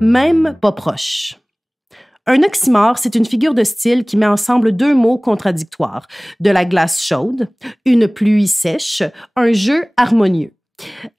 même pas proche. Un oxymore, c'est une figure de style qui met ensemble deux mots contradictoires. De la glace chaude, une pluie sèche, un jeu harmonieux.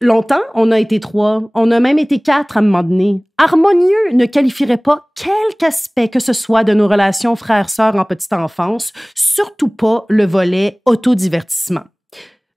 Longtemps, on a été trois, on a même été quatre à un moment donné. Harmonieux ne qualifierait pas quelque aspect que ce soit de nos relations frères-sœurs en petite enfance, surtout pas le volet autodivertissement.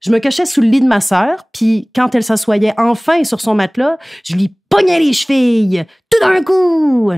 Je me cachais sous le lit de ma sœur, puis quand elle s'assoyait enfin sur son matelas, je lui pognais les chevilles, tout d'un coup.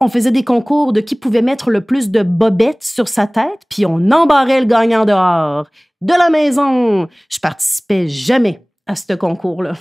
On faisait des concours de qui pouvait mettre le plus de bobettes sur sa tête, puis on embarrait le gagnant dehors. De la maison. Je participais jamais à ce concours-là.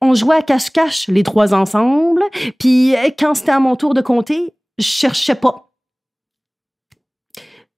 On jouait à cache-cache, les trois ensemble, puis quand c'était à mon tour de compter, je cherchais pas.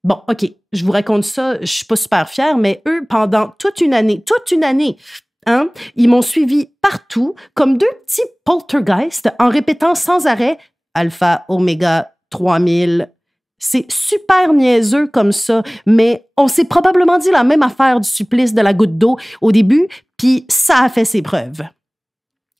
Bon, OK, je vous raconte ça, je suis pas super fière, mais eux, pendant toute une année, toute une année, hein, ils m'ont suivi partout comme deux petits poltergeists en répétant sans arrêt Alpha, Oméga, 3000. C'est super niaiseux comme ça, mais on s'est probablement dit la même affaire du supplice de la goutte d'eau au début, puis ça a fait ses preuves.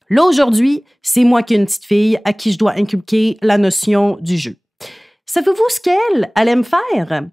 Là, aujourd'hui, c'est moi qui ai une petite fille à qui je dois inculquer la notion du jeu. Savez-vous ce qu'elle allait me faire?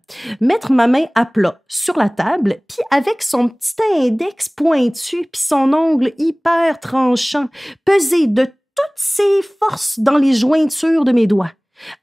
Mettre ma main à plat sur la table, puis avec son petit index pointu, puis son ongle hyper tranchant, peser de toutes ses forces dans les jointures de mes doigts.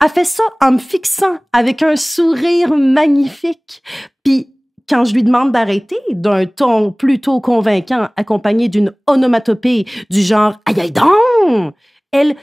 Elle fait ça en me fixant avec un sourire magnifique. Puis quand je lui demande d'arrêter, d'un ton plutôt convaincant, accompagné d'une onomatopée du genre Aïe aïe donc! Elle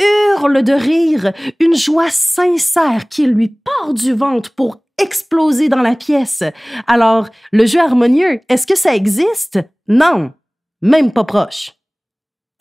hurle de rire, une joie sincère qui lui part du ventre pour exploser dans la pièce. Alors, le jeu harmonieux, est-ce que ça existe? Non, même pas proche.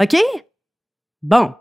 OK? Bon.